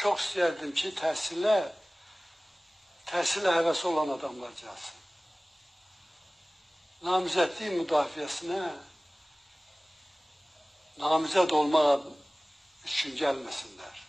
Çox istərdim ki, təhsilə təhsilə həvəsi olan adamlar gəlsin. Namizədlik müdafiəsinə namizəd olmaq üçün gəlməsinlər.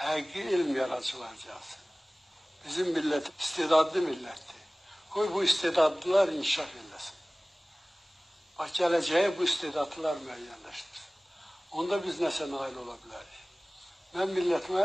Həqiqi elm yaradıcılar gəlsin. Bizim millət istedadlı millətdir. Qoy bu istedadlılar inkişaf eləsin. Bax, gələcəyə bu istedadlılar müəyyənləşdirsin. Onda biz nəsə nail ola bilərik. Mən millətimə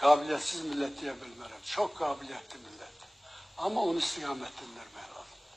qabiliyyətsiz millət deyə bilmərəm. Çox qabiliyyətli millətdir. Amma onu istiqamətləndirmək lazımdır.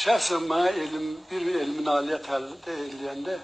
Şəxsən mənə elm, bir elmin aliyyət əldə eləyəndə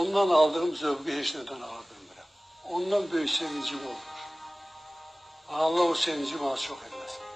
ondan aldığım zövqü heç nədən ala bilmirəm. Ondan böyük sevincim olur. Allah o sevinci bana çox eləsin.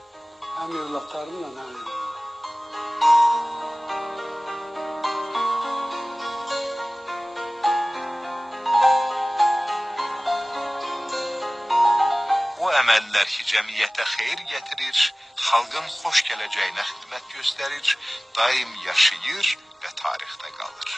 Həm evlatlarımla, həm evimlə. Əməllər ki, cəmiyyətə xeyir gətirir, xalqın xoş gələcəyinə xidmət göstərir, daim yaşayır və tarixdə qalır.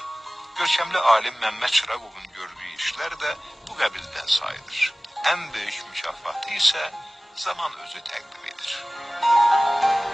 Görkəmli alim Məmməd Çıraqovun gördüyü işlər də bu qəbildən sayılır. Ən böyük mükafatı isə zaman özü təqdim edir.